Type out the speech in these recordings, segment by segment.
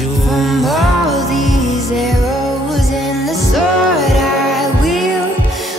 you. From all these arrows and the sword I wield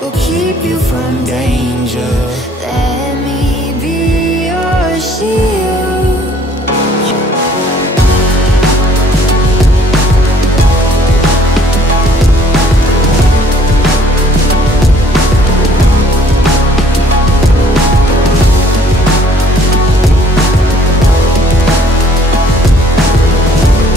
will keep you from danger.